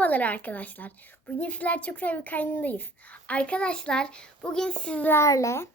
Merhabalar arkadaşlar. Bugün sizler çok güzel bir kaynındayız. Arkadaşlar bugün sizlerle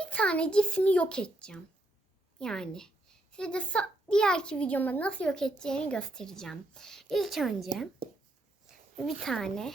bir tane cismi yok edeceğim. Yani size de diğerki videomda nasıl yok edeceğini göstereceğim. İlk önce bir tane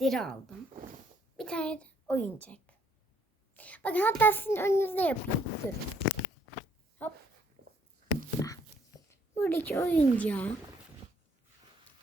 deri aldım. Bir tane de oyuncak. Bakın hatta sizin önünüzde yapayım. Durun. Hop. Ah. Buradaki oyuncağı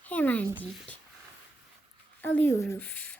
hemencik alıyoruz.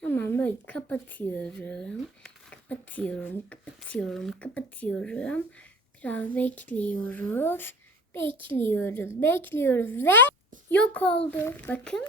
Hemen böyle kapatıyorum. Kapatıyorum, kapatıyorum, kapatıyorum. Biraz bekliyoruz. Bekliyoruz, bekliyoruz ve yok oldu. Bakın.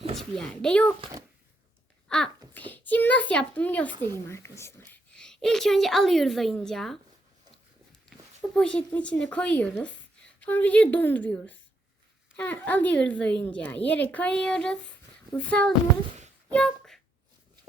Hiçbir yerde yok. Aa, şimdi nasıl yaptığımı göstereyim arkadaşlar. İlk önce alıyoruz oyuncağı. Bu poşetin içine koyuyoruz. Sonra videoyu donduruyoruz. Hemen alıyoruz oyuncağı. Yere koyuyoruz. Sallıyoruz. Yok.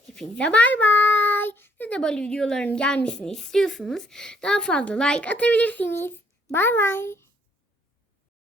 Hepinize bay bay. Siz de böyle videoların gelmesini istiyorsunuz. Daha fazla like atabilirsiniz. Bay bay.